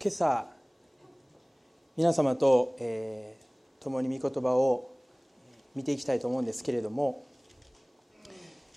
今朝皆様と、えー、共に御言葉を見ていきたいと思うんですけれども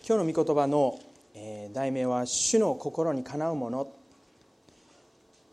今日の御言葉の、えー、題名は「主の心にかなうもの」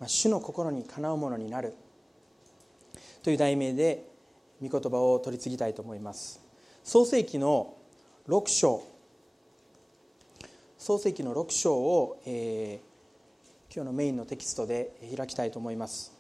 まあ、主の心にかなうものになる。という題名で御言葉を取り次ぎたいと思います。創世記の6章。創世記の6章を、えー、今日のメインのテキストで開きたいと思います。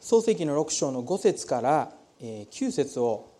創世記の6章の5節から9節を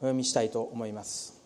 お読みしたいと思います。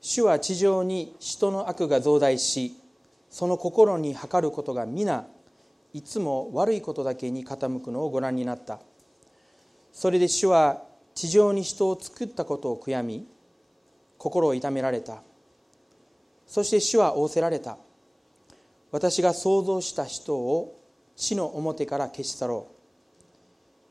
主は地上に人の悪が増大しその心に測ることが皆いつも悪いことだけに傾くのをご覧になった。それで主は地上に人を作ったことを悔やみ心を痛められた。そして主は仰せられた。私が創造した人を地の表から消し去ろう。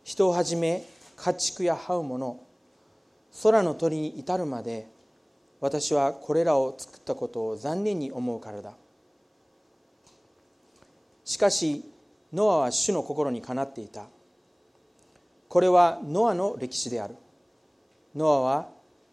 人をはじめ家畜や這うもの空の鳥に至るまで私はこれらを作ったことを残念に思うからだ。しかしノアは主の心にかなっていた。これはノアの歴史である。ノアは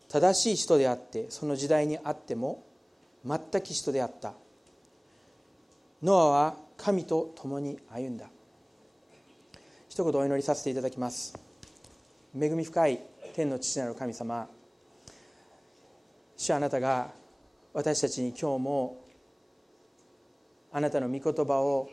正しい人であってその時代にあっても全く人であった。ノアは神と共に歩んだ。一言お祈りさせていただきます。恵み深い天の父なる神様。主あなたが私たちに今日もあなたの御言葉を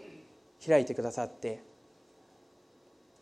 開いてくださって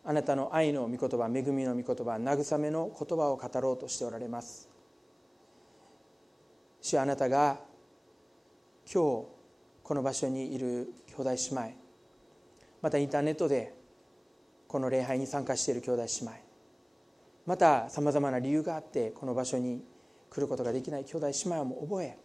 あなたの愛の御言葉恵みの御言葉慰めの言葉を語ろうとしておられます。主あなたが今日この場所にいる兄弟姉妹またインターネットでこの礼拝に参加している兄弟姉妹またさまざまな理由があってこの場所に来ることができない兄弟姉妹も覚え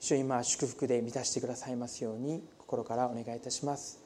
主今祝福で満たしてくださいますように心からお願いいたします。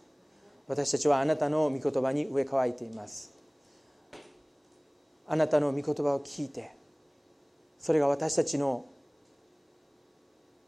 私たちはあなたの御言葉に植え替えています。あなたの御言葉を聞いてそれが私たちの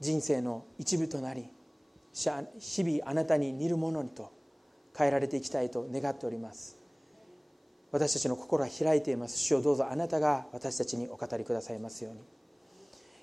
人生の一部となり日々あなたに似るものにと変えられていきたいと願っております。私たちの心は開いています。主をどうぞあなたが私たちにお語りくださいますように。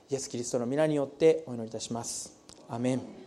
イエス・キリストの皆によってお祈りいたします。アメン。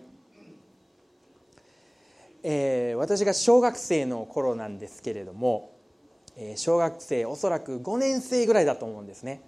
えー、私が小学生の頃なんですけれども、えー、小学生おそらく5年生ぐらいだと思うんですね。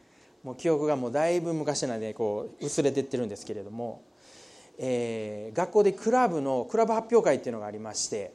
もう記憶がもうだいぶ昔なんでこう薄れてってるんですけれども、えー、学校でクラブのクラブ発表会っていうのがありまして、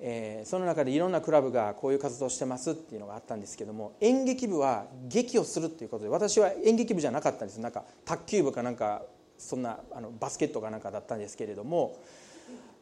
え、その中でいろんなクラブがこういう活動してますっていうのがあったんですけども演劇部は劇をするっていうことで私は演劇部じゃなかったんです。なんか卓球部かなんかそんなあのバスケットかなんかだったんですけれども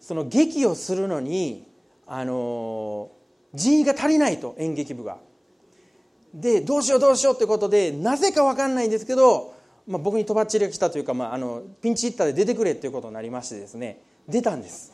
その劇をするのにあの人員が足りないと演劇部が。でどうしようどうしようってことでなぜか分かんないんですけど、まあ、僕にとばっちりが来たというか、まあ、あのピンチヒッターで出てくれっていうことになりましてですね出たんです。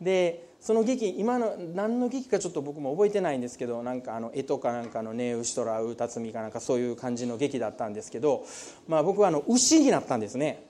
でその劇今の何の劇かちょっと僕も覚えてないんですけどなんかあの絵とかなんかのね牛虎うたつみかなんかそういう感じの劇だったんですけど、まあ、僕はあの牛になったんですね。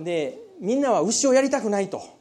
でみんなは牛をやりたくないと。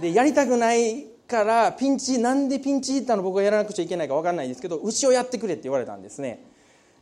でやりたくないからピンチなんでピンチヒッターの僕がやらなくちゃいけないか分かんないですけど牛をやってくれって言われたんですね。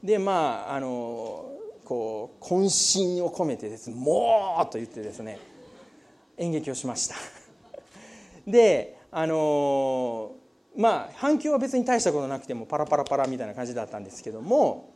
でまああのこう渾身を込めてですもうと言ってですね演劇をしました。であのまあ反響は別に大したことなくてもパラパラパラみたいな感じだったんですけども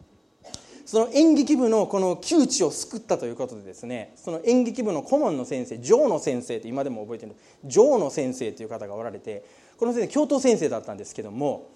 その演劇部のこの窮地を救ったということでですねその演劇部の顧問の先生城野先生って今でも覚えてる城野先生という方がおられてこの先生教頭先生だったんですけども、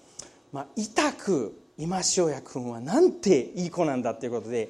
まあ、痛く今塩谷君はなんていい子なんだっていうことで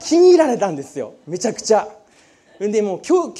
気に入られたんですよめちゃくちゃ。でもう教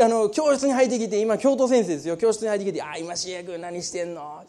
あの教室に入ってきて今教頭先生ですよ教室に入ってきて「ああ今塩谷君何してんの?」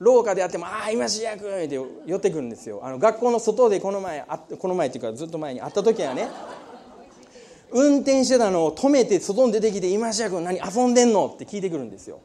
廊下であっても「ああ今主役!」って寄ってくるんですよあの学校の外でこの前あこの前っていうかずっと前に会った時はね運転してたのを止めて外に出てきて「今主役何遊んでんの?」って聞いてくるんですよ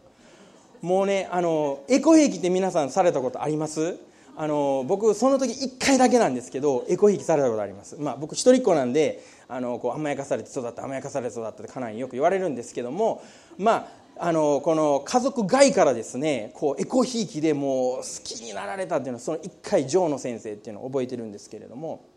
もうねあのエコ兵器って皆さんされたことあります？あの僕その時1回だけなんですけどエコひいきされたことあります、まあ、僕一人っ子なんであのこう甘やかされて育った甘やかされて育ったって家内によく言われるんですけどもまああのこの家族外からですねこうエコひいきでもう好きになられたっていうのはその1回ジョーの先生っていうのを覚えてるんですけれども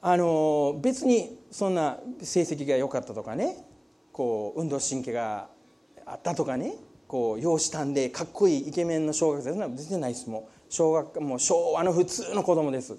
あの別にそんな成績が良かったとかねこう運動神経があったとかねこう容姿端でかっこいいイケメンの小学生そんな全然ないです。もう小学もう昭和の普通の子供です。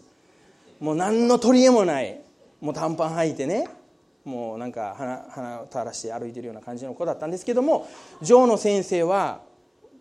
もう何の取り柄もない。もう短パン履いてねもうなんか鼻鼻を垂らして歩いてるような感じの子だったんですけどもジョーの先生は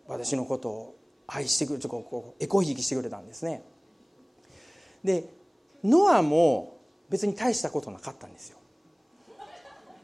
私のことを愛してくれこうこうエコひいきしてくれたんですね。でノアも別に大したことなかったんですよ、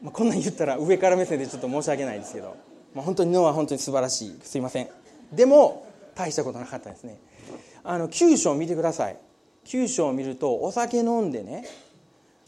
まあ、こんなん言ったら上から目線でちょっと申し訳ないですけど。まあ、本当に脳は本当に素晴らしい。すいません。でも大したことなかったんですね。あの9章を見てください。9章を見るとお酒飲んでね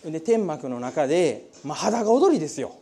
で天幕の中で、まあ、裸踊りですよ。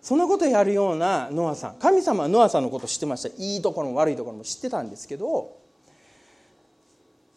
そんなことやるようなノアさん。神様はノアさんのこと知ってました。いいところも悪いところも知ってたんですけど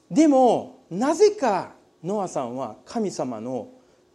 でもなぜかノアさんは神様の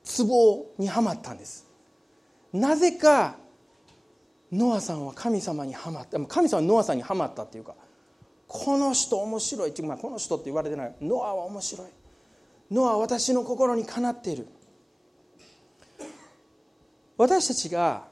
壺にはまったんです。なぜかノアさんは神様にはまった。神様はノアさんにはまったっていうかこの人面白いっていう、まあ、この人って言われてない。ノアは面白い。ノアは私の心にかなっている。私たちが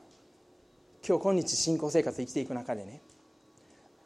今日今日信仰生活生きていく中でね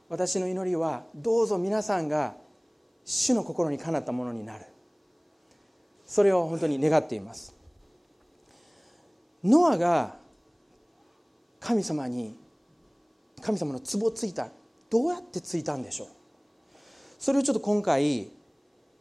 私の祈りはどうぞ皆さんが主の心にかなったものになるそれを本当に願っていますノアが神様に神様の壺ついたどうやってついたんでしょうそれをちょっと今回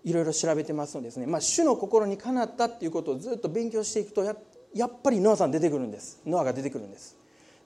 いろいろ調べてますのでですね、まあ、主の心にかなったっていうことをずっと勉強していくとやっやっぱりノアさん出てくるんです。ノアが出てくるんです。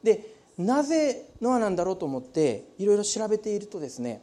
でなぜノアなんだろうと思っていろいろ調べているとですね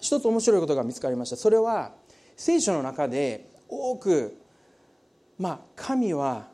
一つ面白いことが見つかりました。それは聖書の中で多くまあ神は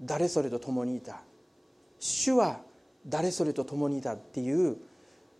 誰それと共にいた。主は誰それと共にいたっていう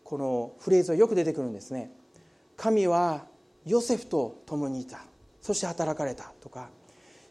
このフレーズはよく出てくるんですね。神はヨセフと共にいた。そして働かれたとか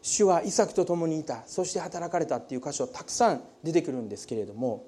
主はイサクと共にいた。そして働かれたっていう箇所たくさん出てくるんですけれども。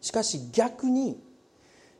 しかし逆に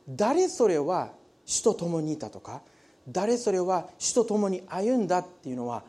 誰それは主と共にいたとか誰それは主と共に歩んだっていうのは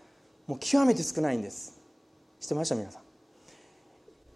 もう極めて少ないんです。知ってました皆さん？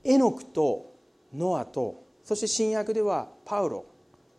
エノクとノアとそして新約ではパウロ。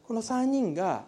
この3人が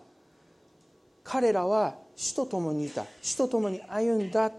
彼らは主と共にいた。主と共に歩んだ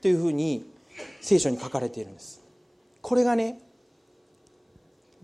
というふうに聖書に書かれているんです。これがね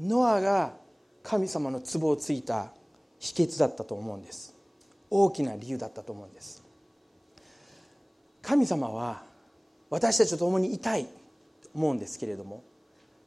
ノアが神様の壺をついた秘訣だったと思うんです。大きな理由だったと思うんです。神様は私たちと共にいたいと思うんですけれども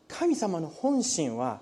神様の本心は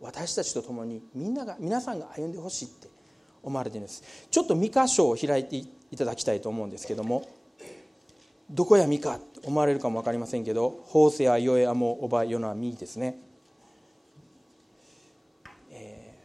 私たちと共にみんなが皆さんが歩んでほしいって思われているんです。ちょっと三箇所を開いていただきたいと思うんですけどもどこやミカって思われるかも分かりませんけどホーセアヨエアモオバヨナミですね、え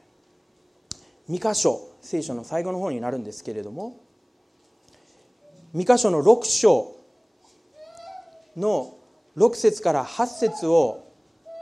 ー、三箇所聖書の最後の方になるんですけれども三箇所の6章の6節から8節を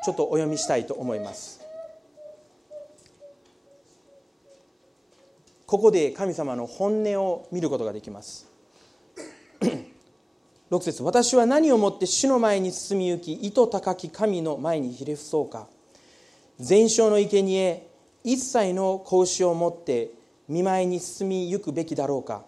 ちょっとお読みしたいと思います。ここで神様の本音を見ることができます。6節私は何をもって主の前に進み行き意図高き神の前にひれ伏そうか。全焼の生贄一切の子牛を持って見舞いに進み行くべきだろうか。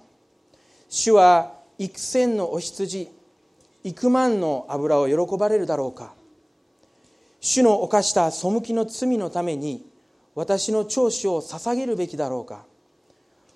主は幾千のお羊幾万の油を喜ばれるだろうか。主の犯した背きの罪のために私の長子を捧げるべきだろうか。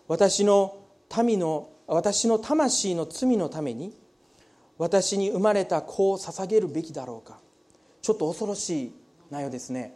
私の民の私の魂の罪のために私に生まれた子を捧げるべきだろうか。ちょっと恐ろしい内容ですね。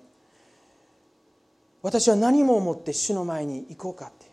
私は何も思って主の前に行こうかって。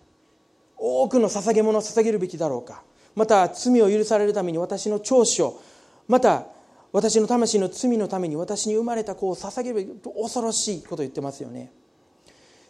多くの捧げ物を捧げるべきだろうか。また罪を許されるために私の長子をまた私の魂の罪のために私に生まれた子を捧げるべき恐ろしいことを言ってますよね。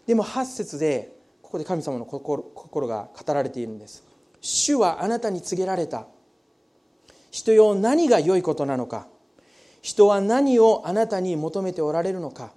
でも8節でここで神様の心心が語られているんです。主はあなたに告げられた。人よ何が良いことなのか？人は何をあなたに求めておられるのか？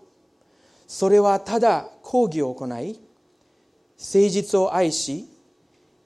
それはただ講義を行い誠実を愛し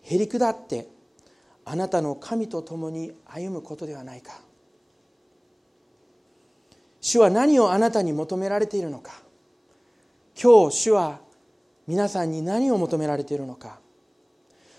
へり下ってあなたの神と共に歩むことではないか。主は何をあなたに求められているのか？今日主は皆さんに何を求められているのか？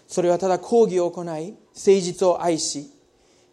それはただ講義を行い誠実を愛し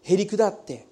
へり下って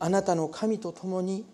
あなたの神と共に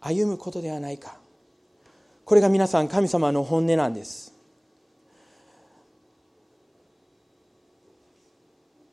歩むことではないか。これが皆さん神様の本音なんです。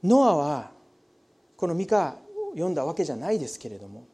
ノアはこのミカを読んだわけじゃないですけれども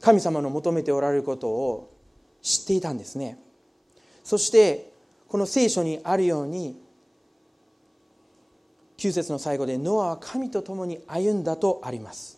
神様の求めておられることを知っていたんですね。そしてこの聖書にあるように9節の最後でノアは神と共に歩んだとあります。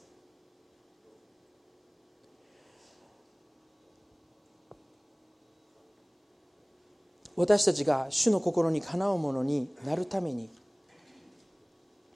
私たちが主の心にかなうものになるために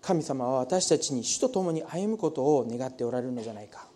神様は私たちに主と共に歩むことを願っておられるのじゃないか。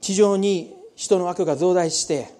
地上に人の悪が増大して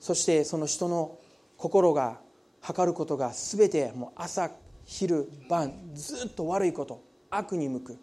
そしてその人の心が測ることが全てもう朝昼晩ずっと悪いこと悪に向く。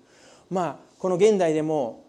まあこの現代でも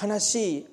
悲しい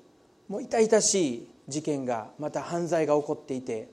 もう痛々しい事件がまた犯罪が起こっていて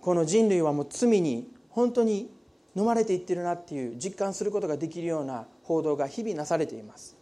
この人類はもう罪に本当に飲まれていってるなっていう実感することができるような報道が日々なされています。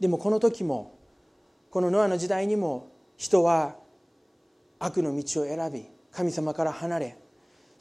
でもこの時もこのノアの時代にも人は悪の道を選び神様から離れ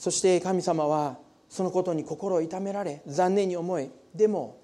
そして神様はそのことに心を痛められ残念に思いでも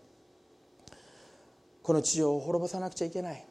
この地上を滅ぼさなくちゃいけない。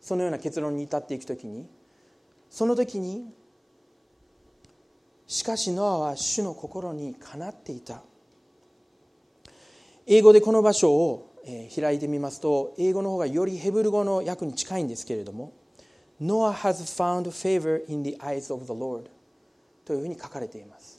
そのような結論に至っていく時にその時にしかしノアは主の心にかなっていた。英語でこの場所を開いてみますと英語の方がよりヘブル語の訳に近いんですけれども Noah has found favor in the eyes of the Lord というふうに書かれています。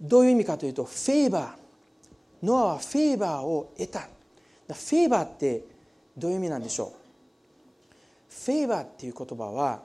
どういう意味かというとフェーバーノアはフェーバーを得た。フェーバーってどういう意味なんでしょう？フェーバーっていう言葉は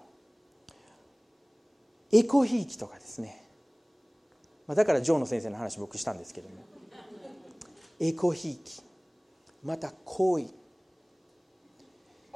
エコひいきとかですね。だからジョーの先生の話僕したんですけども。エコひいき。また行為。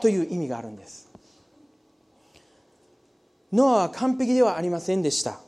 という意味があるんです。ノアは完璧ではありませんでした。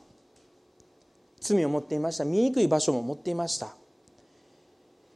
罪を持っていました。醜い場所も持っていました。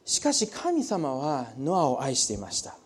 しかし神様はノアを愛していました。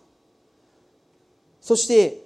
そして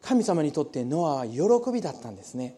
神様にとってノアは喜びだったんですね。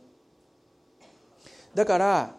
だから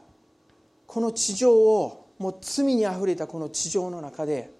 この地上をもう罪にあふれたこの地上の中で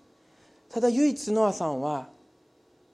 ただ唯一ノアさんは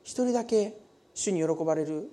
一人だけ主に喜ばれる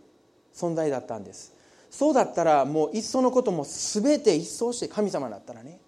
存在だったんです。そうだったらもういっそのことも全て一掃して神様だったらね。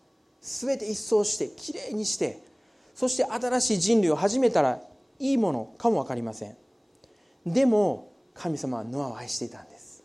全て一掃してきれいにしてそして新しい人類を始めたらいいものかも分かりません。でも神様はノアを愛していたんです。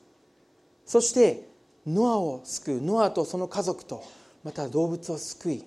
そしてノアを救うノアとその家族とまた動物を救い。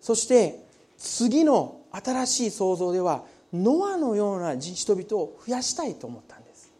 そして次の新しい創造ではノアのような人々を増やしたいと思ったんです。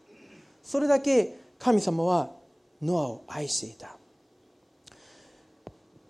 それだけ神様はノアを愛していた。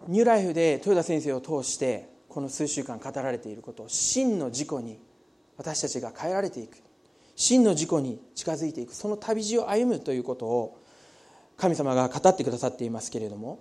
ニューライフで豊田先生を通してこの数週間語られていること真の事故に私たちが変えられていく。真の事故に近づいていく。その旅路を歩むということを神様が語ってくださっていますけれども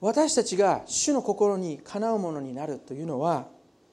私たちが主の心にかなうものになるというのは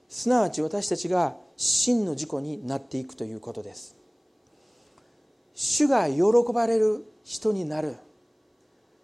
すなわち私たちが真の事故になっていくということです。主が喜ばれる人になる。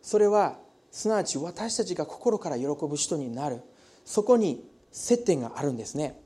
それはすなわち私たちが心から喜ぶ人になる。そこに接点があるんですね。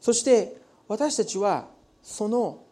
そして私たちはその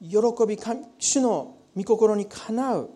喜び主の御心にかなう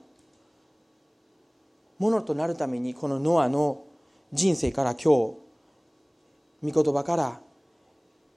ものとなるためにこのノアの人生から今日御言葉から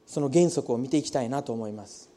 その原則を見ていきたいなと思います、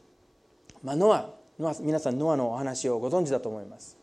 まあ、ノア皆さんノアのお話をご存知だと思います、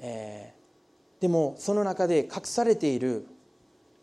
えー、でもその中で隠されている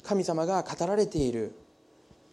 神様が語られている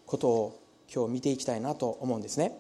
ことを今日見ていきたいなと思うんですね。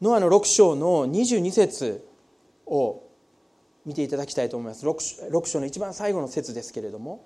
ノアの6章の22節を見ていただきたいと思います。6, 6章の一番最後の節ですけれども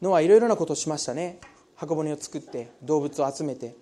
ノアいろいろなことをしましたね。箱舟を作って動物を集めて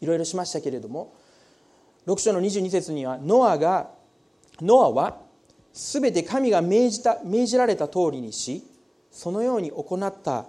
いろいろしましたけれども6章の22節にはノアがノアは全て神が命じた命じられた通りにしそのように行った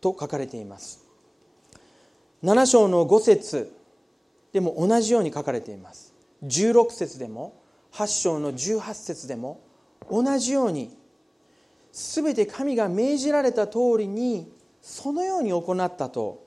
と書かれています。7章の5節でも同じように書かれています。16節でも8章の18節でも同じように全て神が命じられた通りにそのように行ったと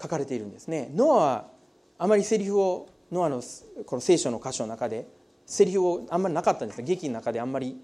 書かれているんですね。ノアはあまりセリフをノアのこの聖書の箇所の中でセリフをあんまりなかったんです劇の中であんまり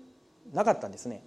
なかったんですね。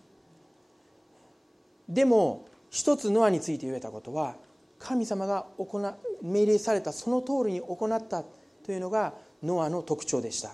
でも一つノアについて言えたことは神様が行命令されたその通りに行ったというのがノアの特徴でした。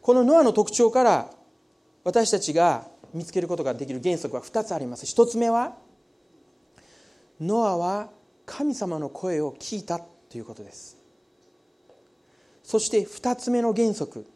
このノアの特徴から私たちが見つけることができる原則は2つあります。1つ目はノアは神様の声を聞いたということです。そして2つ目の原則。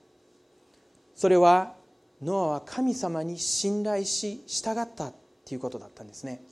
それはノアは神様に信頼し従ったということだったんですね。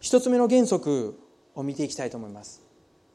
1つ目の原則を見ていきたいと思います。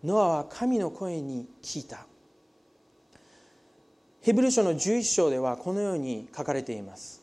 ノアは神の声に聞いた。ヘブル書の11章ではこのように書かれています。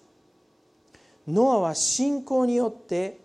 ノアは信仰によって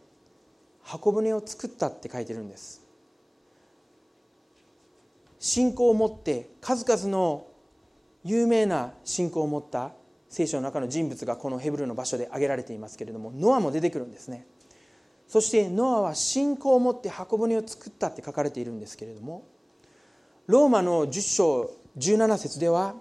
箱舟を作ったって書いてるんです。信仰を持って数々の有名な信仰を持った聖書の中の人物がこのヘブルの場所で挙げられていますけれどもノアも出てくるんですね。そしてノアは信仰を持って箱舟を作ったって書かれているんですけれどもローマの10章17節では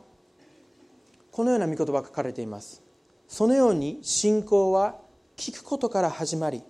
このような御言葉が書かれています。そのように信仰は聞くことから始まり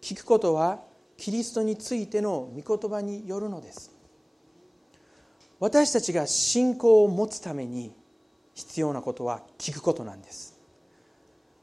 聞くことはキリストについての御言葉によるのです。私たちが信仰を持つために必要なことは聞くことなんです。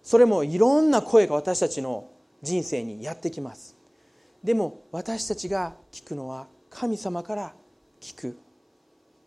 それもいろんな声が私たちの人生にやってきます。でも私たちが聞くのは神様から聞く。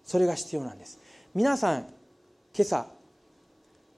それが必要なんです。皆さん今朝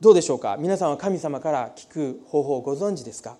どうでしょうか？皆さんは神様から聞く方法をご存知ですか？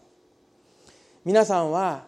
皆さんは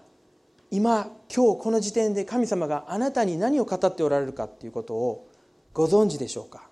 今今日この時点で神様があなたに何を語っておられるかということをご存知でしょうか？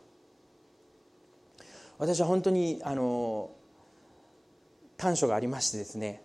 私は本当にあの短所がありましてですね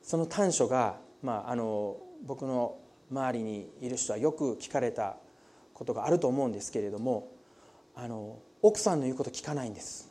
その短所が、まあ、あの僕の周りにいる人はよく聞かれたことがあると思うんですけれどもあの奥さんの言うこと聞かないんです。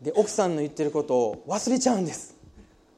で奥さんの言ってることを忘れちゃうんです、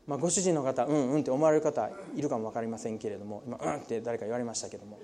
まあ、ご主人の方うんうんって思われる方いるかも分かりませんけれども今うんって誰か言われましたけども。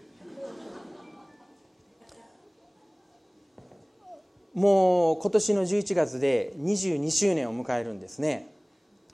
もう今年の11月で22周年を迎えるんですね。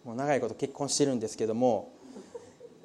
もう長いこと結婚してるんですけども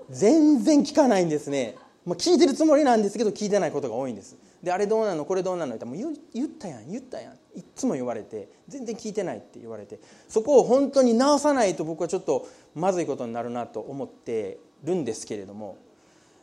全然聞かないんですね、まあ、聞いてるつもりなんですけど聞いてないことが多いんです。であれどうなの？これどうなの？ってもう言ったやん言ったやん。いつも言われて全然聞いてないって言われてそこを本当に直さないと僕はちょっとまずいことになるなと思ってるんですけれども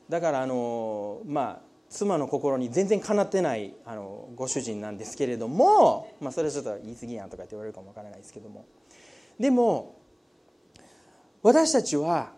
だからあのまあ妻の心に全然かなってないあのご主人なんですけれども、まあ、それはちょっと言い過ぎやんとかって言われるかもわからないですけども。でも私たちは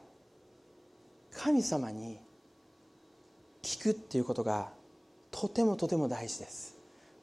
神様に聞くっていうことがとてもとても大事です。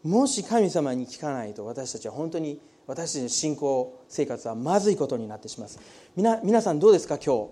もし神様に聞かないと私たちは本当に私たちの信仰生活はまずいことになってしまいます。皆さんどうですか今日？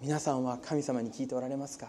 皆さんは神様に聞いておられますか？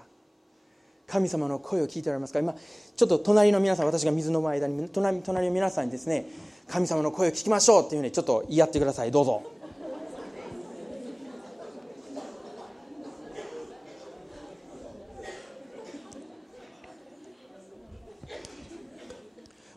神様の声を聞いておられますか？今ちょっと隣の皆さん私が水の間に隣隣の皆さんにですね神様の声を聞きましょうっていうふうにちょっと言い合ってください。どうぞ。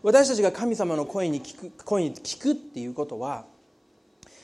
私たちが神様の声に聞く声に聞くっていうことは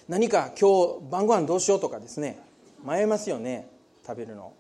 何か今日晩ご飯どうしようとかですね。迷いますよね。食べるの、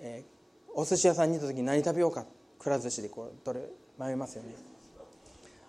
えー、お寿司屋さんに行った時に何食べようか。くら寿司でこうどれ迷いますよね。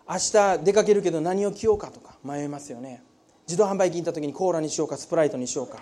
明日出かけるけど何を着ようかとか迷いますよね。自動販売機に行った時にコーラにしようかスプライトにしようか。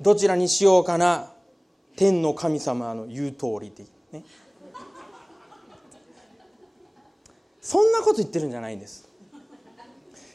どちらにしようかな。天の神様の言う通りで。ね。そんなこと言ってるんじゃないんです。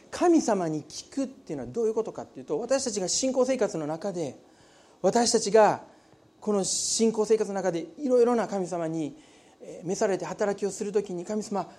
神様に聞くっていうのはどういうことかっていうと私たちが信仰生活の中で私たちがこの信仰生活の中でいろいろな神様に召されて働きをする時に神様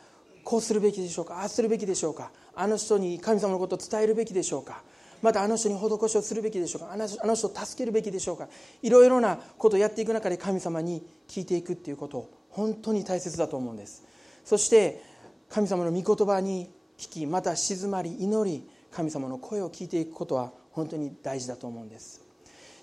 こうするべきでしょうかああするべきでしょうかあの人に神様のことを伝えるべきでしょうかまたあの人に施しをするべきでしょうかあの人を助けるべきでしょうかいろいろなことをやっていく中で神様に聞いていくっていうこと本当に大切だと思うんです。そして神様の御言葉に聞きまた静まり祈り神様の声を聞いていくことは本当に大事だと思うんです。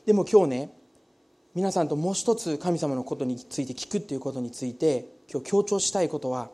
でも今日ね皆さんともう一つ神様のことについて聞くっていうことについて今日強調したいことは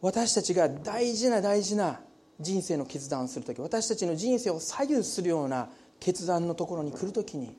私たちが大事な大事な人生の決断をする時私たちの人生を左右するような決断のところに来る時に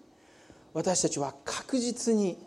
私たちは確実に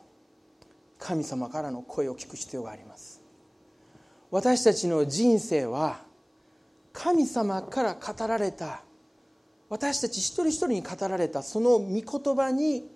神様からの声を聞く必要があります。私たちの人生は神様から語られた私たち一人一人に語られたその御言葉に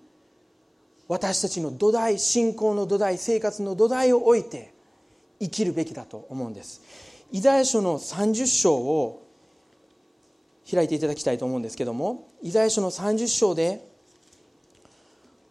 私たちの土台信仰の土台生活の土台を置いて生きるべきだと思うんです。イザヤ書の30章を開いていただきたいと思うんですけどもイザヤ書の30章で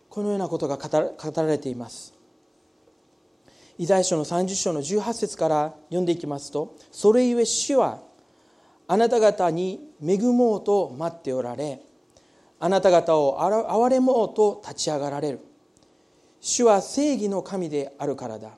このようなことが語られています。イザヤ書の30章の18節から読んでいきますと「それゆえ主はあなた方に恵もうと待っておられあなた方を憐れもうと立ち上がられる。主は正義の神であるからだ。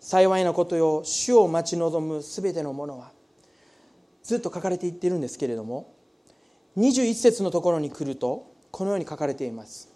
幸いなことよ主を待ち望むすべてのものはずっと書かれていってるんですけれども21節のところに来るとこのように書かれています。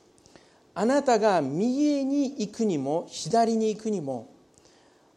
あなたが右に行くにも左に行くにも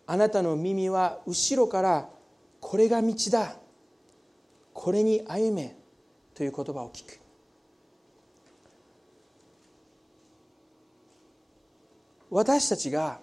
あなたの耳は後ろからこれが道だ。これに歩めという言葉を聞く。私たちが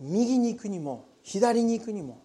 右に行くにも左に行くにも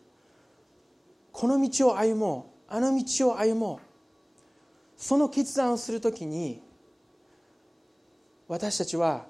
この道を歩もうあの道を歩もうその決断をするときに私たちは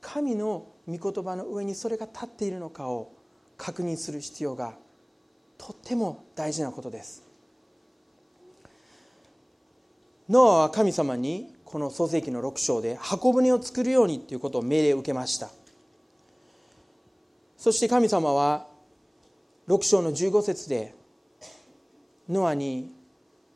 神の御言葉の上にそれが立っているのかを確認する必要がとっても大事なことです。ノアは神様にこの創世紀の6章で箱舟を作るようにということを命令を受けました。そして神様は6章の15節でノアに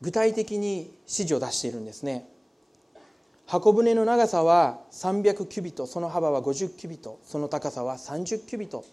具体的に指示を出しているんですね。箱舟の長さは300キュビトその幅は50キュビトその高さは30キュビト。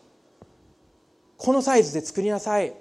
このサイズで作りなさい。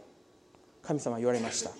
神様言われました、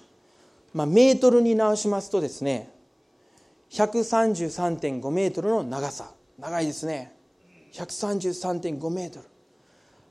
まあ、メートルに直しますとですね133.5メートルの長さ。長いですね。133.5メートル。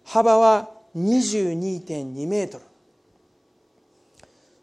幅は22.2メートル。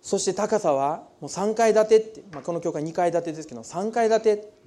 そして高さはもう3階建てって、まあ、この教会2階建てですけど3階建て。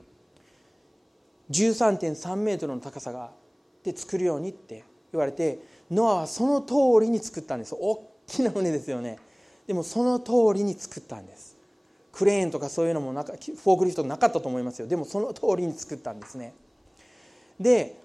13.3メートルの高さがで作るようにって言われてノアはその通りに作ったんです。大きな船ですよね。でもその通りに作ったんです。クレーンとかそういうのもなかフォークリフトなかったと思いますよ。でもその通りに作ったんですね。で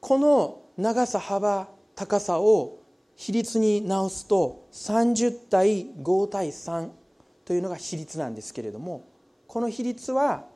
この長さ幅高さを比率に直すと30対5対3というのが比率なんですけれどもこの比率は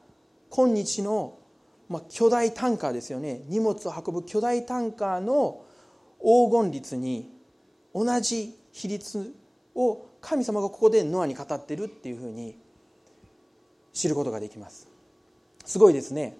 今日の、ま、巨大タンカーですよね。荷物を運ぶ巨大タンカーの黄金率に同じ比率を神様がここでノアに語ってるっていうふうに知ることができます。すごいですね。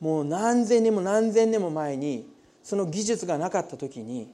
もう何千年も何千年も前にその技術がなかった時に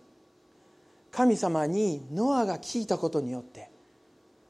神様にノアが聞いたことによって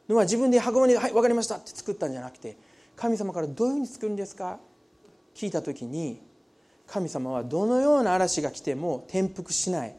ノア自分で箱舟で「はい分かりました」って作ったんじゃなくて神様からどういうふうに作るんですか？聞いた時に神様はどのような嵐が来ても転覆しない。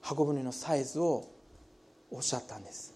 箱舟のサイズをおっしゃったんです。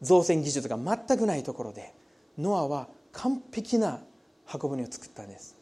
造船技術が全くないところでノアは完璧な箱舟を作ったんです。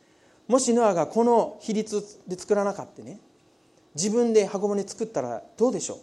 もしノアがこの比率で作らなかったね自分で箱舟作ったらどうでしょ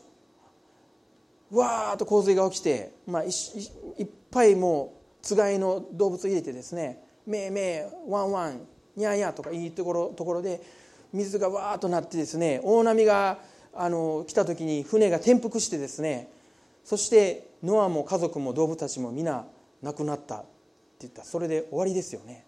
う？わーっと洪水が起きて、まあ、いいっぱいもうつがいの動物を入れてですね「めいめいワンワンにゃーにゃーとかいいところところで水がわーっとなってですね大波があの来た時に船が転覆してですねそしてノアも家族も動物たちも皆亡くなったって言った。それで終わりですよね。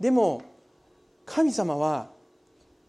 でも神様は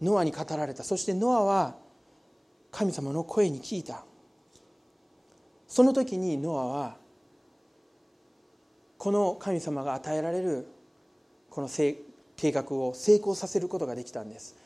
ノアに語られた。そしてノアは神様の声に聞いた。その時にノアはこの神様が与えられるこの計画を成功させることができたんです。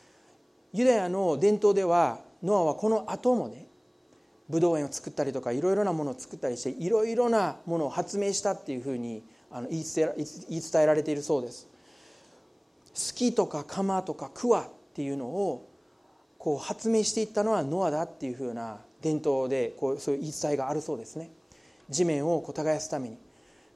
ユダヤの伝統ではノアはこの後もねブドウ園を作ったりとかいろいろなものを作ったりしていろいろなものを発明したっていうふうにあの言い伝えられているそうです。好きとか釜とか桑っていうのをこう発明していったのはノアだっていうふうな伝統でこうそういう言い伝えがあるそうですね。地面をこう耕すために。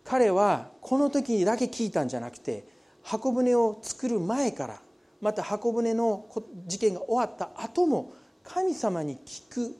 彼はこの時にだけ聞いたんじゃなくて箱舟を作る前からまた箱舟の事件が終わった後も神様に聞く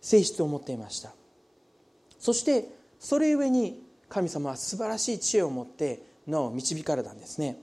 性質を持っていました。そしてそれゆえに神様は素晴らしい知恵を持ってノアを導かれたんですね。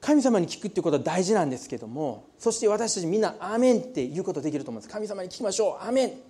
神様に聞くっていうことは大事なんですけどもそして私たちみんな「アーメン」って言うことできると思うんです。神様に聞きましょう「アーメン」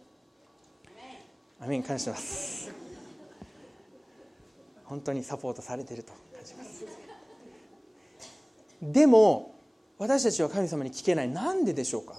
アメン感謝します。本当にサポートされてると感じます。でも私たちは神様に聞けない。なんででしょうか？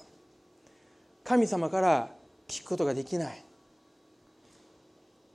神様から聞くことができない。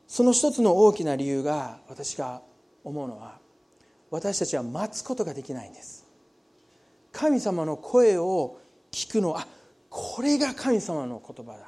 その一つの大きな理由が私が思うのは私たちは待つことができないんです。神様の声を聞くのはこれが神様の言葉だ。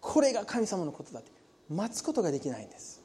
これが神様のことだって。待つことができないんです。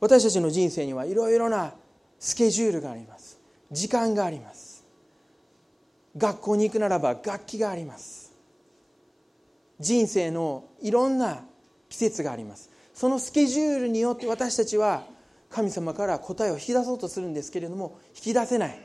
私たちの人生にはいろいろなスケジュールがあります。時間があります。学校に行くならば楽器があります。人生のいろんな季節があります。そのスケジュールによって私たちは神様から答えを引き出そうとするんですけれども引き出せない。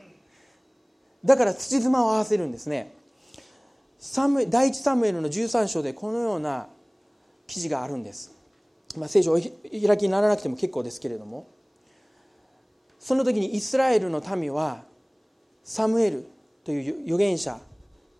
だから土妻を合わせるんですね。第一サムエルの13章でこのような記事があるんです、まあ、聖書を開きにならなくても結構ですけれども。その時にイスラエルの民はサムエルという預言者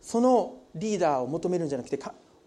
そのリーダーを求めるんじゃなくて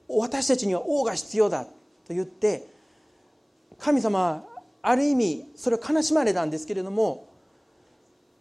私たちには王が必要だと言って神様はある意味それは悲しまれたんですけれども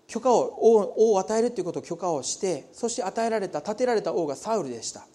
許可を王を与えるということを許可をしてそして与えられた立てられた王がサウルでした。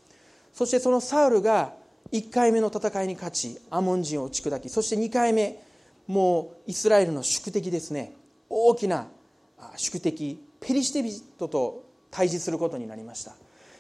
そしてそのサウルが1回目の戦いに勝ちアモン人を打ち砕きそして2回目もうイスラエルの宿敵ですね。大きな宿敵ペリシテ人と対峙することになりました。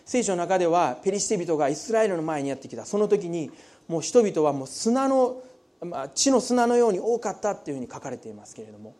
聖書の中ではペリシテ人がイスラエルの前にやってきた。その時にもう人々はもう砂の、地の砂のように多かったっていうふうに書かれていますけれども。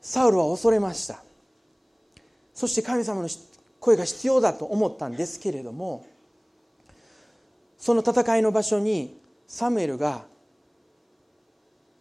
サウルは恐れました。そして神様の声が必要だと思ったんですけれどもその戦いの場所にサムエルが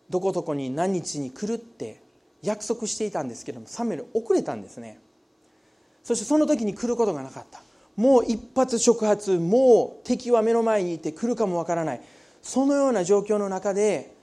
どこどこに何日に来るって約束していたんですけどもサムエル遅れたんですね。そしてその時に来ることがなかった。もう一発触発もう敵は目の前にいて来るかもわからない。そのような状況の中で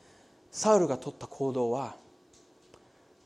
サウルが取った行動は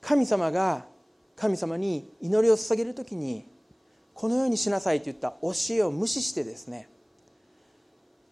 神様が神様に祈りを捧げる時にこのようにしなさいといった教えを無視してですね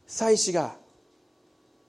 祭司が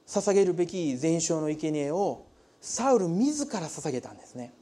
捧げるべき全焼の生贄をサウル自ら捧げたんですね。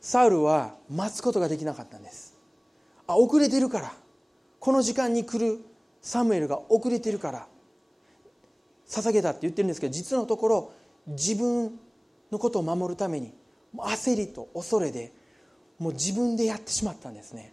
サウルは待つことができなかったんです。あ遅れてるから。この時間に来るサムエルが遅れてるから。捧げたって言ってるんですけど実のところ自分のことを守るために焦りと恐れでもう自分でやってしまったんですね。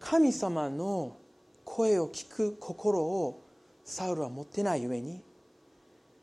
神様の声を聞く心をサウルは持ってないゆえに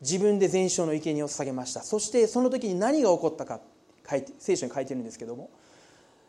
自分で全焼の生贄を捧げました。そしてその時に何が起こったか書いて聖書に書いてるんですけども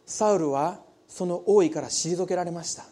サウルはその王位から退けられました。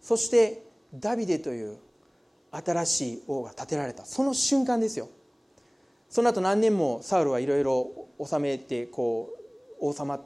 そしてダビデという新しい王が建てられた。その瞬間ですよ。その後何年もサウルはいろいろ治めてこう王様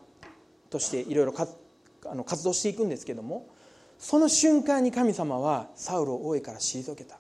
としていろいろ活動していくんですけどもその瞬間に神様はサウルを王位から退けた。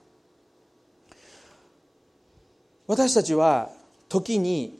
私たちは時に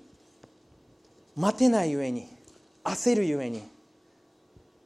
待てないゆえに焦るゆえに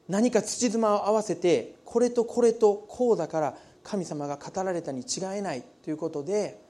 何か土妻を合わせてこれとこれとこうだから神様が語られたに違いないということで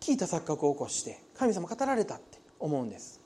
聞いた錯覚を起こして神様語られたって思うんです。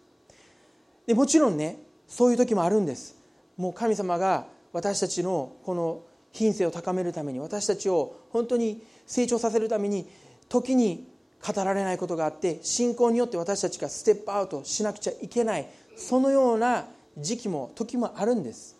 でもちろんねそういう時もあるんです。もう神様が私たちのこの品性を高めるために私たちを本当に成長させるために時に語られないことがあって信仰によって私たちがステップアウトしなくちゃいけないそのような時期も時もあるんです。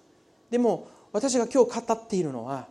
でも私が今日語っているのは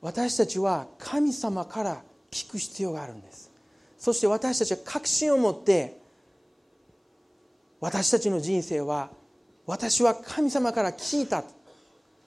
私たちは神様から聞く必要があるんです。そして私たちは確信を持って私たちの人生は私は神様から聞いた。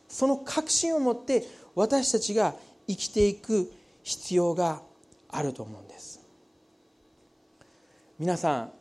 その確信を持って私たちが生きていく必要があると思うんです。皆さん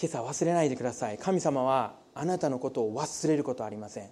今朝忘れないでください。神様はあなたのことを忘れることはありません。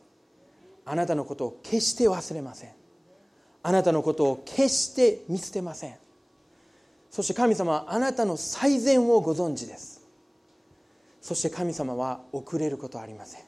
あなたのことを決して忘れません。あなたのことを決して見捨てません。そして神様はあなたの最善をご存知です。そして神様は遅れることはありません。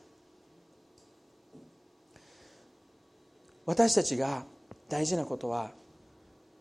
私たちが大事なことは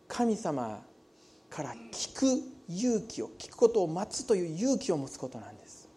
神様から聞く勇気を聞くことを待つという勇気を持つことなんです。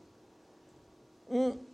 うん。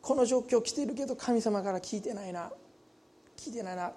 この状況来てるけど神様から聞いてないな。聞いてないな。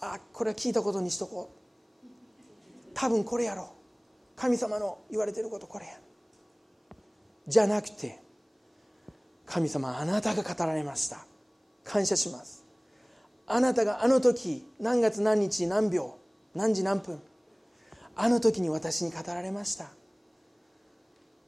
あこれは聞いたことにしとこう。多分これやろ神様の言われてることこれや。じゃなくて神様あなたが語られました。感謝します。あなたがあの時何月何日何秒何時何分あの時に私に語られました。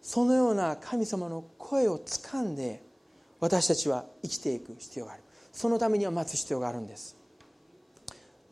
そのような神様の声をつかんで私たちは生きていく必要がある。そのためには待つ必要があるんです。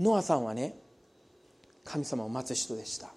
ノアさんはね神様を待つ人でした。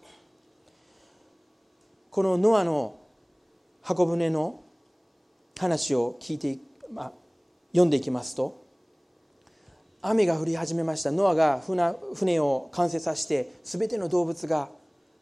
このノアの箱舟の話を聞いて、まあ、読んでいきますと雨が降り始めました。ノアが船を完成させて全ての動物が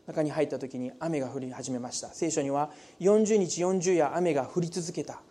中に入った時に雨が降り始めました。聖書には40日40夜雨が降り続けた。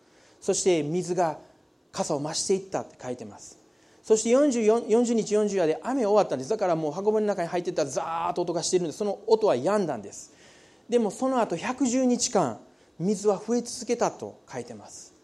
そして水が傘を増していったって書いてます。そして 40, 40日40夜で雨終わったんです。だからもう箱舟の中に入っていったらザーッと音がしているんです。その音は止んだんです。でもその後110日間水は増え続けたと書いてます。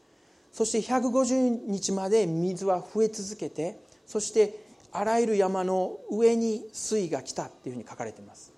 そして150日まで水は増え続けてそしてあらゆる山の上に水位が来たっていうふうに書かれています。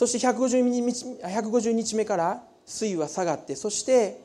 そして150日 ,150 日目から水位は下がってそして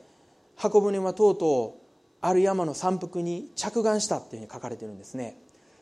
箱舟はとうとうある山の山腹に着岸したっていうふうに書かれてるんですね。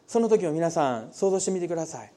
その時を皆さん想像してみてください。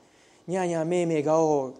ニャーニャーめいめいがお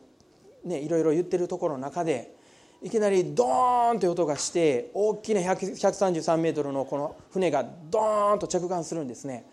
ねいろいろ言ってるところの中でいきなりドーンという音がして大きな133メートルのこの船がドーンと着岸するんですね。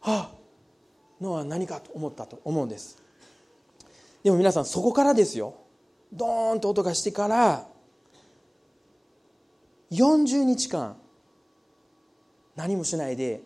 はあノア何かと思ったと思うんです。でも皆さんそこからですよ。ドーンと音がしてから40日間何もしないで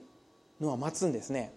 ノア待つんですね。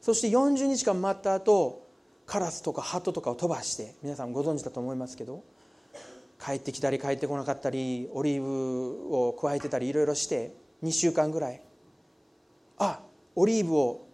そして40日間待った後カラスとかハトとかを飛ばして皆さんご存知だと思いますけど帰ってきたり帰ってこなかったりオリーブを加えてたりいろいろして2週間ぐらいあオリーブを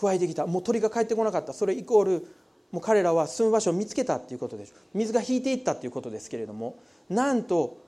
加えてきた。もう鳥が帰ってこなかった。それイコールもう彼らは住む場所を見つけたっていうことでしょ水が引いていったっていうことですけれどもなんと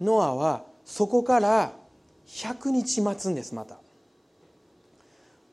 ノアはそこから100日待つんですまた。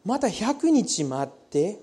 また100日待って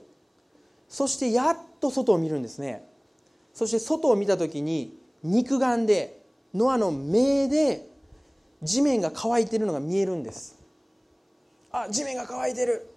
そしてやっと外を見るんですね。そして外を見た時に肉眼でノアの目で地面が乾いているのが見えるんです。あ地面が乾いてる。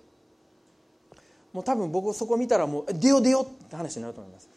もう多分僕そこ見たらもう出よ出よって話になると思います。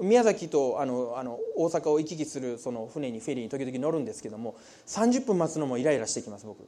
宮崎とあのあの大阪を行き来するその船にフェリーに時々乗るんですけども30分待つのもイライラしてきます僕。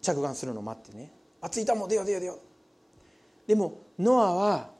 着岸するの待ってね。あ着いたもう出よ出よ出よでもノアは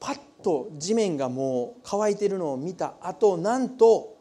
パッと地面がもう乾いてるのを見た後なんと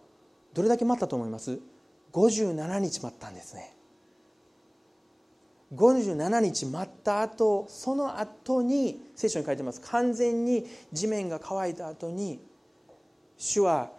どれだけ待ったと思います？57日待ったんですね。57日待った後その後に聖書に書いてます。完全に地面が乾いた後に主は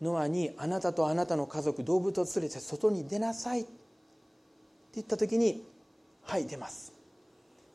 ノアにあなたとあなたの家族動物を連れて外に出なさいって言った時にはい出ます。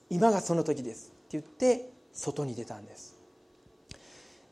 今がその時ですって言って外に出たんです。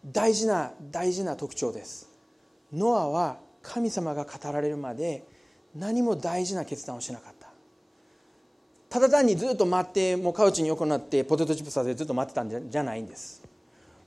大事な大事な特徴です。ノアは神様が語られるまで何も大事な決断をしなかった。ただ単にずっと待ってもうカウチに横になってポテトチップスでずっと待ってたんじゃないんです。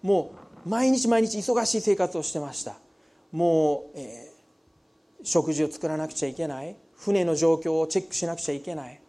もう毎日毎日忙しい生活をしてました。もう、えー、食事を作らなくちゃいけない。船の状況をチェックしなくちゃいけない。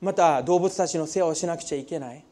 また動物たちの世話をしなくちゃいけない。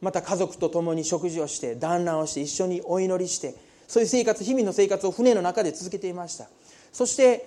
また家族と共に食事をして団らんをして一緒にお祈りしてそういう生活日々の生活を船の中で続けていました。そして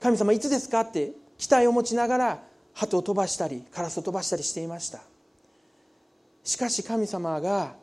神様いつですか？って期待を持ちながら鳩を飛ばしたりカラスを飛ばしたりしていました。しかし神様が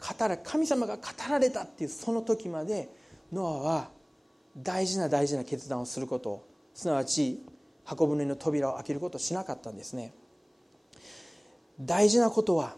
語ら神様が語られたっていうその時までノアは大事な大事な決断をすることすなわち箱舟の扉を開けることをしなかったんですね。大事なことは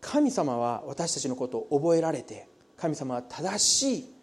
神様は私たちのことを覚えられて神様は正しい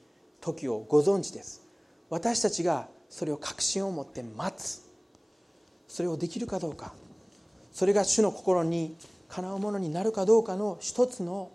時をご存知です。私たちがそれを確信を持って待つ。それをできるかどうか。それが主の心にかなうものになるかどうかの一つの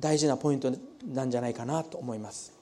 大事なポイントなんじゃないかなと思います。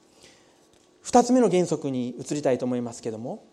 二つ目の原則に移りたいと思いますけども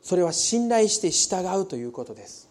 それは信頼して従うということです。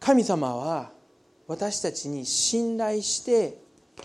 神様は私たちに信頼して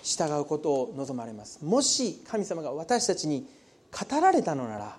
従うことを望まれます。もし神様が私たちに語られたのなら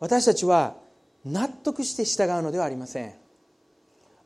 私たちは納得して従うのではありません。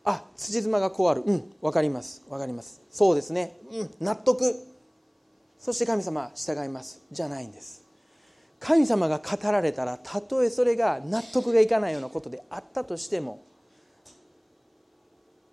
あ辻褄がこうある。うん分かります。分かります。そうですね。うん納得。そして神様従います。じゃないんです。神様が語られたらたとえそれが納得がいかないようなことであったとしても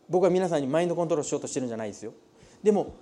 僕は皆さんにマインドコントロールしようとしてるんじゃないですよ。でも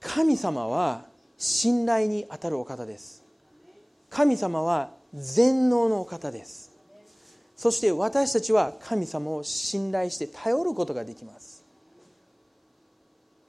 神様は信頼にあたるお方です。神様は全能のお方です。そして私たちは神様を信頼して頼ることができます。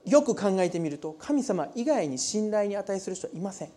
よく考えてみると神様以外に信頼に値する人はいません。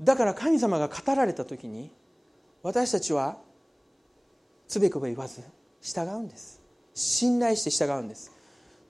だから神様が語られた時に私たちはつべこべ言わず従うんです。信頼して従うんです。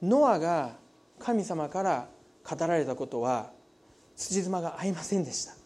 ノアが神様から語られたことは辻褄が合いませんでした。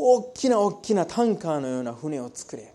大きな大きなタンカーのような船を作れ。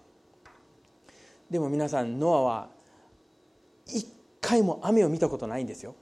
でも皆さんノアは一回も雨を見たことないんですよ。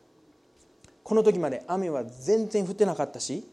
この時まで雨は全然降ってなかったし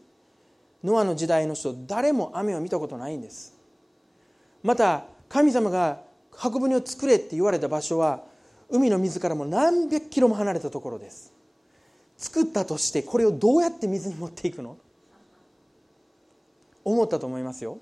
ノアの時代の人誰も雨を見たことないんです。また神様が箱舟を作れって言われた場所は海の水からも何百キロも離れたところです。作ったとしてこれをどうやって水に持っていくの？思ったと思いますよ。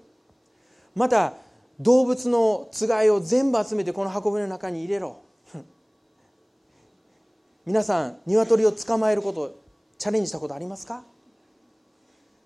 また動物のつがいを全部集めてこの箱舟の中に入れろ。皆さん鶏を捕まえることチャレンジしたことありますか？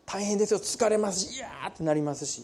大変ですよ。疲れますしいやーってなりますし。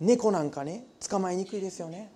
猫なんかね捕まえにくいですよね。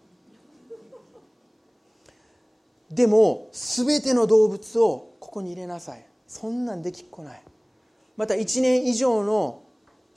でも全ての動物をここに入れなさい。そんなんできっこない。また1年以上の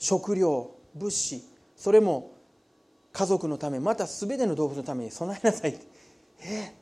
食料物資それも家族のためまた全ての動物のために備えなさい。ってえ？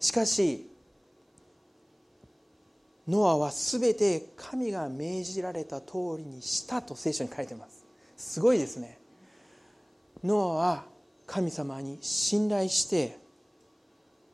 しかしノアは全て神が命じられた通りにしたと聖書に書いてます。すごいですね。ノアは神様に信頼して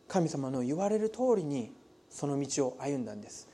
神様の言われる通りにその道を歩んだんです。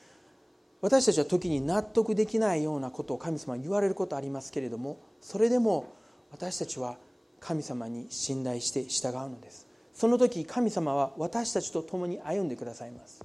私たちは時に納得できないようなことを神様に言われることありますけれどもそれでも私たちは神様に信頼して従うのです。その時神様は私たちと共に歩んでくださいます。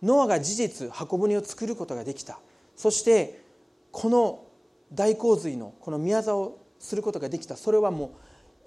ノアが事実箱舟を作ることができた。そしてこの大洪水のこの宮沢をすることができた。それはも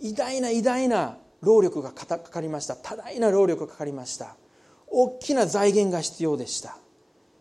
う偉大な偉大な労力がかかりました。多大な労力がかかりました。大きな財源が必要でした。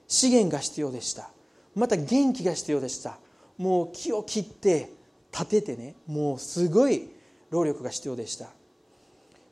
資源が必要でした。また元気が必要でした。もう木を切って立ててねもうすごい労力が必要でした。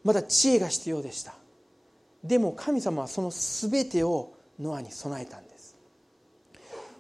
また知恵が必要でした。でも神様はその全てをノアに備えたんです。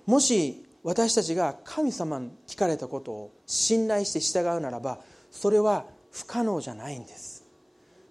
もし私たちが神様に聞かれたことを信頼して従うならばそれは不可能じゃないんです。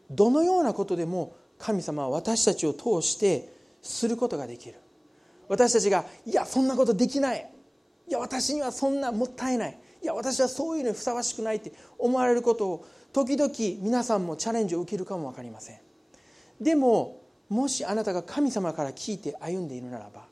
どのようなことでも神様は私たちを通してすることができる。私たちがいやそんなことできない。いや私にはそんなもったいない。いや私はそういうのにふさわしくないって思われることを時々皆さんもチャレンジを受けるかも分かりません。でももしあなたが神様から聞いて歩んでいるならば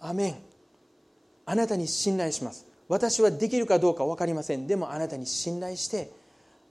アメン。あなたに信頼します。私はできるかどうか分かりません。でもあなたに信頼して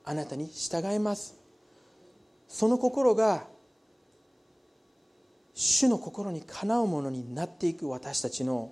あなたに従います。その心が主の心にかなうものになっていく私たちの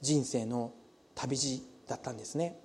人生の旅路だったんですね。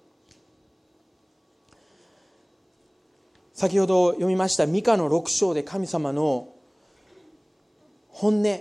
先ほど読みましたミカの6章で神様の本音。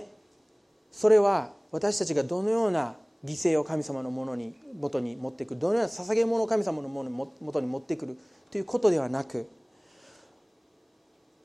それは私たちがどのような犠牲を神様のものに元に持ってくる。どのような捧げ物を神様のものに元に持ってくるということではなく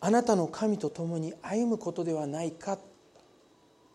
あなたの神と共に歩むことではないか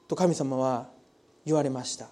と神様は言われました。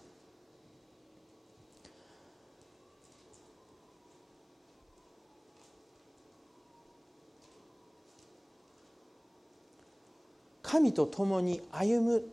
神と共に歩む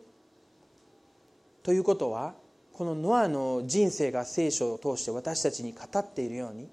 ということはこのノアの人生が聖書を通して私たちに語っているように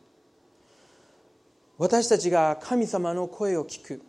私たちが神様の声を聞く。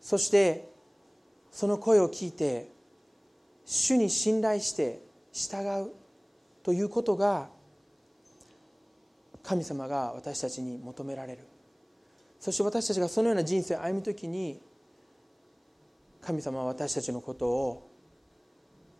そしてその声を聞いて主に信頼して従うということが神様が私たちに求められる。そして私たちがそのような人生を歩む時に神様は私たちのことを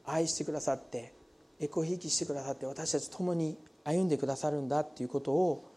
愛してくださってエコひいきしてくださって私たちと共に歩んでくださるんだっていうことを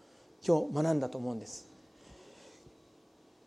今日学んだと思うんです。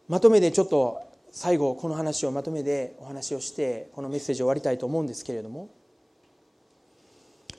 まとめでちょっと最後この話をまとめでお話をしてこのメッセージを終わりたいと思うんですけれども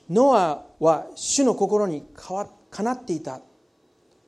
ノアは主の心にかなっていた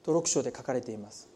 と6章で書かれています。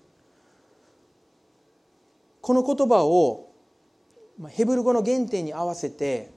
この言葉をヘブル語の原点に合わせて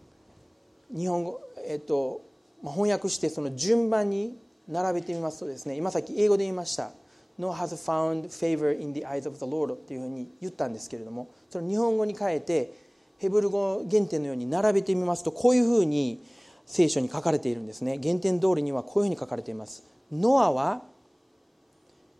日本語、えっと、翻訳してその順番に並べてみますとですね今さっき英語で言いました「No has found favor in the eyes of the Lord」っていうふうに言ったんですけれどもその日本語に変えてヘブル語原点のように並べてみますとこういうふうに聖書に書かれているんですね。原点通りにはこういうふうに書かれています。ノアは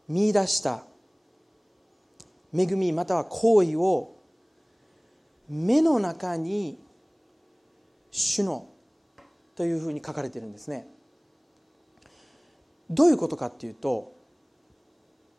見出した恵みまたは行為を目の中に主のというふうに書かれているんですね。どういうことかっていうと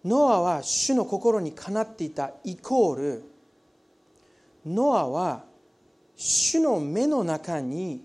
ノアは主の心にかなっていたイコールノアは主の目の中に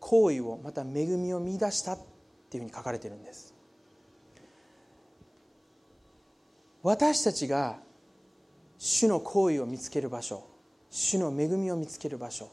行為をまた恵みを見出したっていうふうに書かれてるんです。私たちが主の行為を見つける場所主の恵みを見つける場所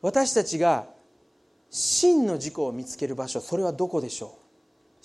私たちが真の事故を見つける場所それはどこでしょう？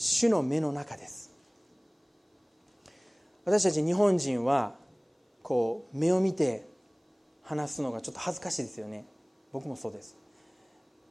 主の目の中です。私たち日本人はこう目を見て話すのがちょっと恥ずかしいですよね。僕もそうです。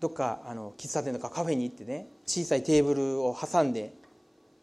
どっかあの喫茶店とかカフェに行ってね小さいテーブルを挟んで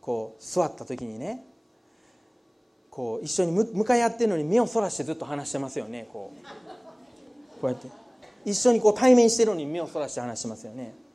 こう座った時にねこう一緒に向かい合ってるのに目をそらしてずっと話してますよねこう。こうやって。一緒にこう対面してるのに目をそらして話してますよね。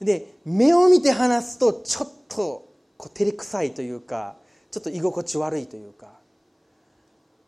で目を見て話すとちょっとこう照れくさいというかちょっと居心地悪いというか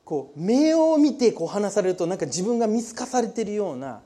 こう目を見てこう話されるとなんか自分が見透かされてるような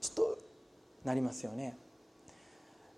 ちょっとなりますよね。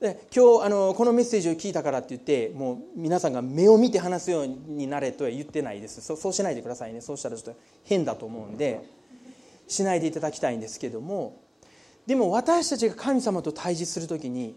で今日あのこのメッセージを聞いたからって言ってもう皆さんが目を見て話すようになれとは言ってないです。そうしないでくださいね。そうしたらちょっと変だと思うんでしないでいただきたいんですけどもでも私たちが神様と対峙する時に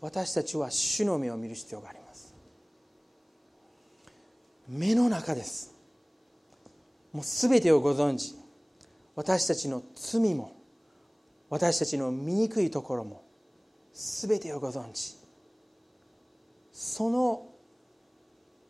私たちは主の目を見る必要があります。目の中です。もう全てをご存知。私たちの罪も私たちの醜いところも全てをご存知。その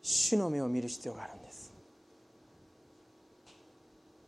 主の目を見る必要があるんです。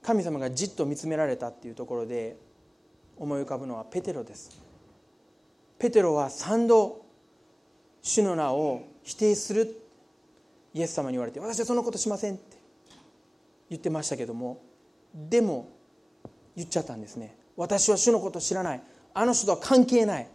神様がじっと見つめられたっていうところで思い浮かぶのはペテロです。ペテロは3度主の名を否定するイエス様に言われて私はそのことしませんって言ってましたけどもでも言っちゃったんですね。私は主のこと知らない。あの人とは関係ない。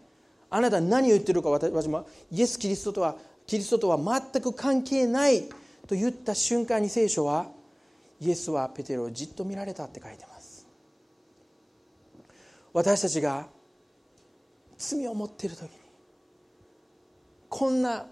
あなた何を言ってるか私もイエス・キリストとはキリストとは全く関係ないと言った瞬間に聖書はイエスはペテロをじっと見られたって書いてます。私たちが罪を持っている時にこんな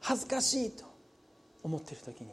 恥ずかしいと思っている時に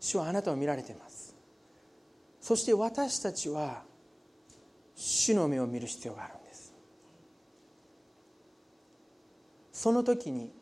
主はあなたを見られています。そして私たちは主の目を見る必要があるんです。その時に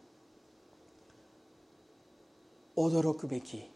驚くべき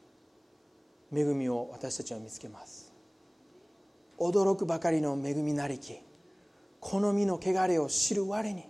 恵みを私たちは見つけます。驚くばかりの恵みなりきこの身の汚れを知る我に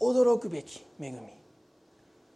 驚くべき恵み。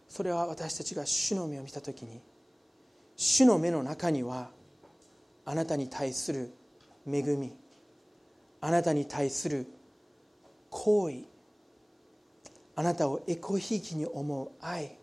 それは私たちが主の目を見た時に主の目の中にはあなたに対する恵みあなたに対する行為あなたをエコひいきに思う愛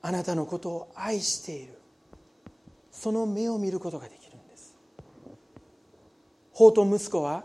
あなたのことを愛している。その目を見ることができる。法と息子は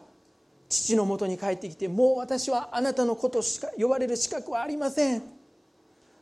父のもとに帰ってきてもう私はあなたのことしか呼ばれる資格はありません。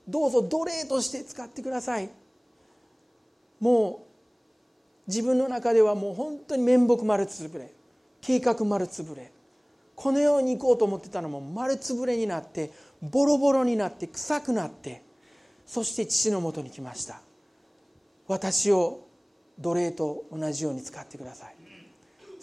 どうぞ奴隷として使ってください。もう自分の中ではもう本当に面目丸つぶれ計画丸つぶれこのように行こうと思ってたのも丸つぶれになってボロボロになって臭くなってそして父のもとに来ました。私を奴隷と同じように使ってください。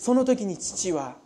その時に父は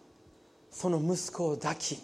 その息子を抱き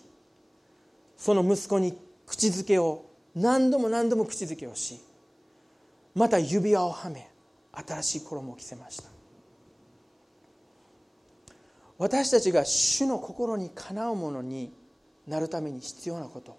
その息子に口づけを何度も何度も口づけをしまた指輪をはめ新しい衣を着せました。私たちが主の心にかなうものになるために必要なこと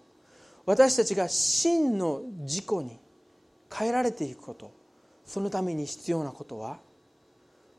私たちが真の自己に変えられていくことそのために必要なことは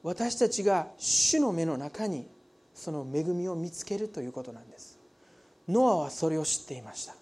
私たちが主の目の中にその恵みを見つけるということなんです。ノアはそれを知っていました。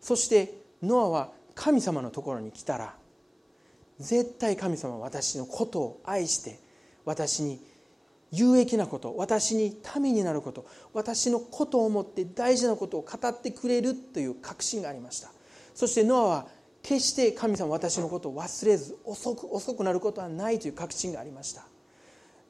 そしてノアは神様のところに来たら絶対神様は私のことを愛して私に有益なこと私にためになること私のことを思って大事なことを語ってくれるという確信がありました。そしてノアは決して神様私のことを忘れず遅く遅くなることはないという確信がありました。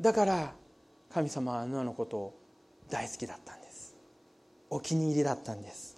だから神様はノアのことを大好きだったんです。お気に入りだったんです。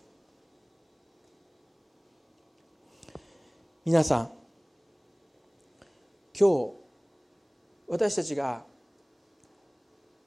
皆さん今日私たちが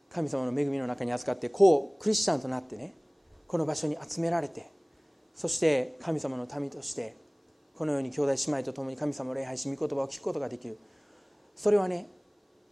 神様の恵みの中に預かってこうクリスチャンとなってねこの場所に集められてそして神様の民としてこのように兄弟姉妹と共に神様を礼拝し御言葉を聞くことができる。それはね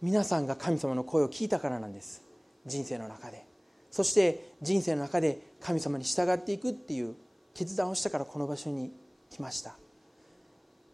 皆さんが神様の声を聞いたからなんです。人生の中で。そして人生の中で神様に従っていくっていう決断をしたからこの場所に来ました。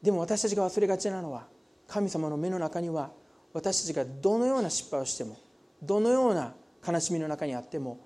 でも私たちが忘れがちなのは神様の目の中には私たちがどのような失敗をしてもどのような悲しみの中にあっても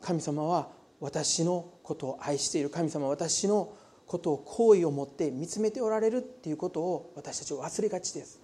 神様は私のことを愛している。神様は私のことを好意を持って見つめておられるっていうことを私たちは忘れがちです。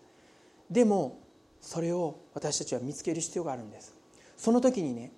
でもそれを私たちは見つける必要があるんです。その時にね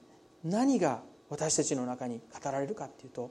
何が私たちの中に語られるかっていうと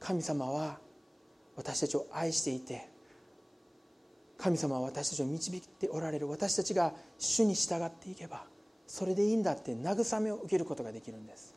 神様は私たちを愛していて神様は私たちを導いておられる私たちが主に従っていけばそれでいいんだって慰めを受けることができるんです。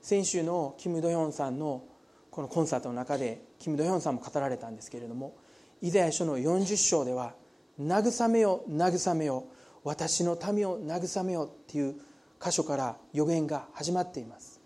先週のキム・ドヨンさんのこのコンサートの中でキム・ドヒョンさんも語られたんですけれどもイザヤ書の40章では「慰めよ慰めよ私の民を慰めよ」っていう箇所から予言が始まっています。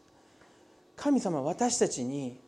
神様は私たちに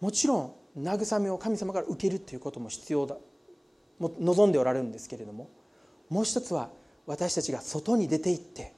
もちろん慰めを神様から受けるということも必要だ望んでおられるんですけれどももう一つは私たちが外に出て行って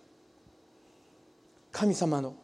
神様の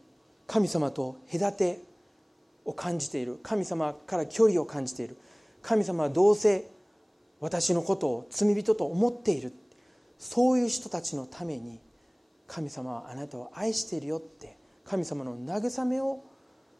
神様と隔てを感じている神様から距離を感じている神様はどうせ私のことを罪人と思っているそういう人たちのために神様はあなたを愛しているよって神様の慰めを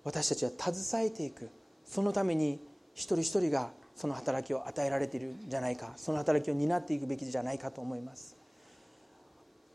私たちは携えていく。そのために一人一人がその働きを与えられているんじゃないかその働きを担っていくべきじゃないかと思います。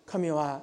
神は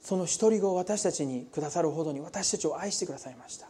その独り子を私たちにくださるほどに私たちを愛してくださいました。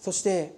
そして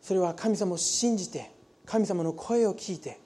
それは神様を信じて神様の声を聞いて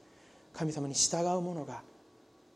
神様に従う者が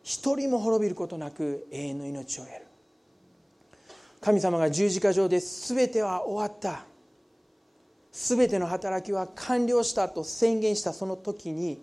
一人も滅びることなく永遠の命を得る。神様が十字架上で全ては終わった。全ての働きは完了したと宣言したその時に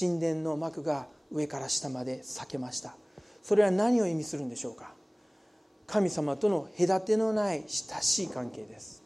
神殿の幕が上から下まで裂けました。それは何を意味するんでしょうか？神様との隔てのない親しい関係です。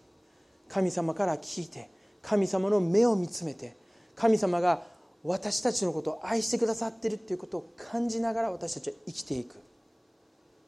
神様から聞いて神様の目を見つめて神様が私たちのことを愛してくださっているということを感じながら私たちは生きていく。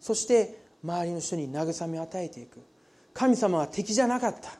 そして周りの人に慰めを与えていく。神様は敵じゃなかった。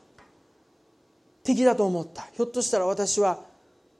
敵だと思った。ひょっとしたら私は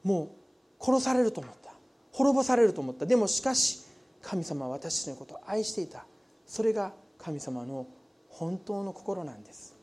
もう殺されると思った。滅ぼされると思った。でもしかし神様は私たちのことを愛していた。それが神様の本当の心なんです。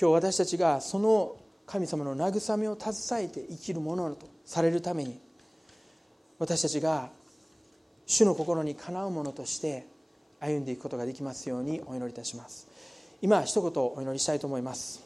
今日私たちがその神様の慰めを携えて生きるものだと。されるために私たちが主の心にかなうものとして歩んでいくことができますようにお祈りいたします。今一言お祈りしたいと思います。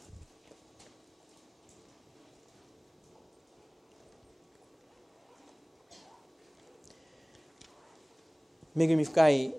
恵み深い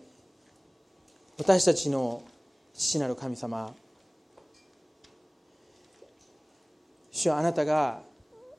私たちの父なる神様主はあなたが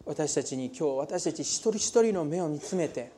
私たちに今日私たち一人一人の目を見つめて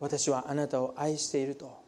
私はあなたを愛していると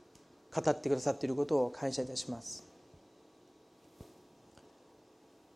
語ってくださっていることを感謝いたします。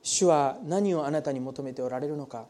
主は何をあなたに求めておられるのか。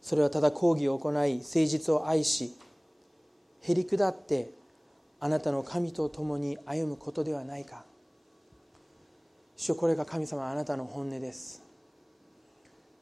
それはただ講義を行い誠実を愛しへり下ってあなたの神と共に歩むことではないか。主これが神様あなたの本音です。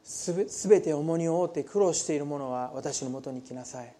すべて重荷を負って苦労している者は私のもとに来なさい。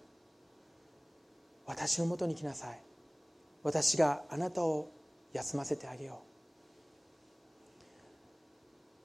私のもとに来なさい。私があなたを休ませてあげよう。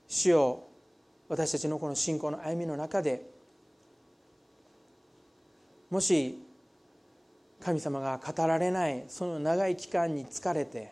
主よ私たちのこの信仰の歩みの中でもし神様が語られないその長い期間に疲れて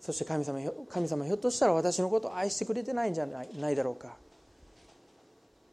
そして神様神様ひょっとしたら私のことを愛してくれてないんじゃないないだろうか。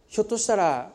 ひょっとしたら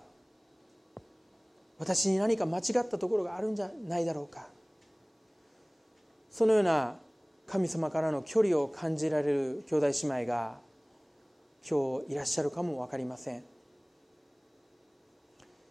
私に何か間違ったところがあるんじゃないだろうか。そのような神様からの距離を感じられる兄弟姉妹が今日いらっしゃるかも分かりません。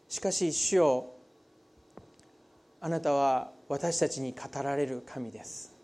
しかし主よあなたは私たちに語られる神です。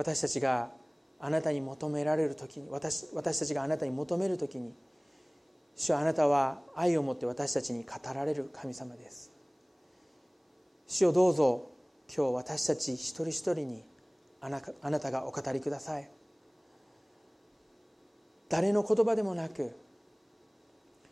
私たちがあなたに求められる時に私私たちがあなたに求める時に主はあなたは愛を持って私たちに語られる神様です。主をどうぞ今日私たち一人一人にあなあなたがお語りください。誰の言葉でもなく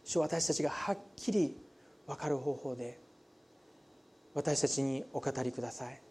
主私たちがはっきり分かる方法で私たちにお語りください。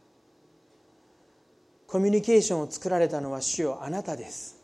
コミュニケーションを作られたのは主よあなたです。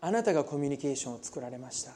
あなたがコミュニケーションを作られました。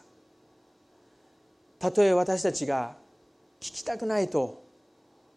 たとえ私たちが聞きたくないと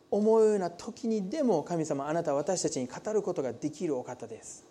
思うような時にでも神様あなたは私たちに語ることができるお方です。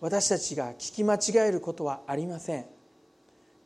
私たちが聞き間違えることはありません。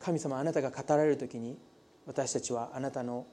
神様あなたが語られる時に私たちはあなたの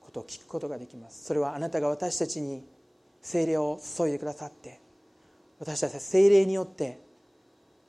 ことを聞くことができます。それはあなたが私たちに精霊を注いでくださって私たちは精霊によって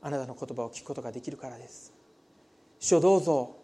あなたの言葉を聞くことができるからです。主をどうぞ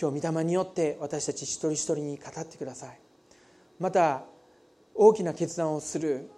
今日御霊によって私たち一人一人に語ってください。また大きな決断をする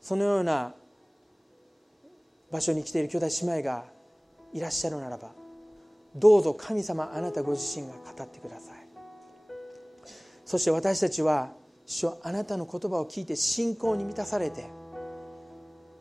そのような場所に来ている兄弟姉妹がいらっしゃるならばどうぞ神様あなたご自身が語ってください。そして私たちは主はあなたの言葉を聞いて信仰に満たされて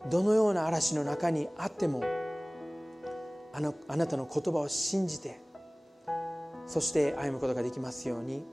どのような嵐の中にあってもあのあなたの言葉を信じてそして歩むことができますように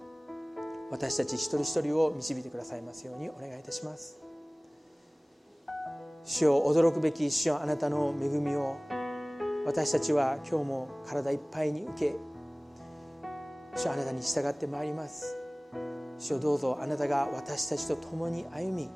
私たち一人一人を導いてくださいますようにお願いいたします。主を驚くべき主よあなたの恵みを私たちは今日も体いっぱいに受け主あなたに従ってまいります。主をどうぞあなたが私たちと共に歩み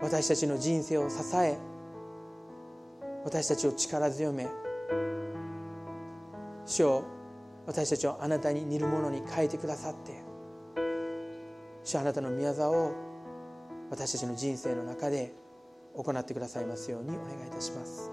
私たちの人生を支え私たちを力強め主を私たちをあなたに似るものに変えてくださって主あなたの御業を私たちの人生の中で行ってくださいますようにお願いいたします。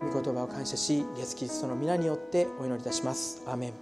御言葉を感謝しイエス・キリストの皆によってお祈りいたします。アーメン。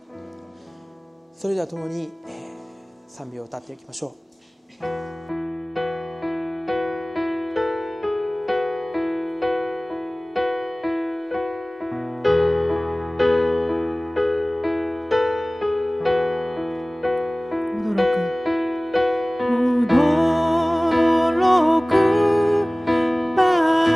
それでは共に、え、賛美を歌っていきましょう。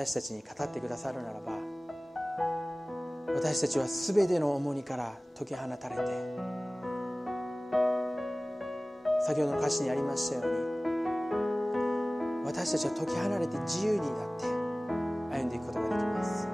私たちに語ってくださるならば私たちは全ての重荷から解き放たれて先ほどの歌詞にありましたように私たちは解き放れて自由になって歩んでいくことができます。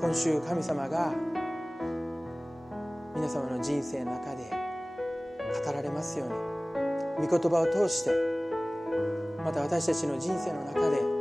今週神様が皆様の人生の中で語られますように御言葉を通してまた私たちの人生の中で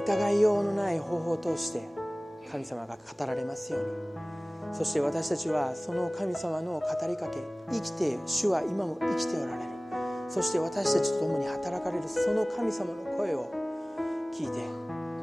疑いようのない方法を通して神様が語られますように。そして私たちはその神様の語りかけ生きて主は今も生きておられる。そして私たちと共に働かれるその神様の声を聞いて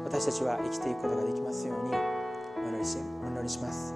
私たちは生きていくことができますようにお祈りしお祈りします。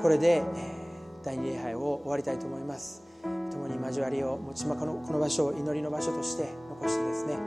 これで、第二礼拝を終わりたいと思います。共に交わりを持ちまこの場所を祈りの場所として残してですね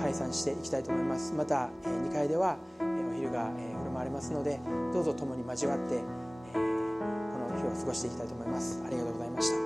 解散していきたいと思います。また2階ではお昼が振る舞われますのでどうぞ共に交わってこの日を過ごしていきたいと思います。ありがとうございました。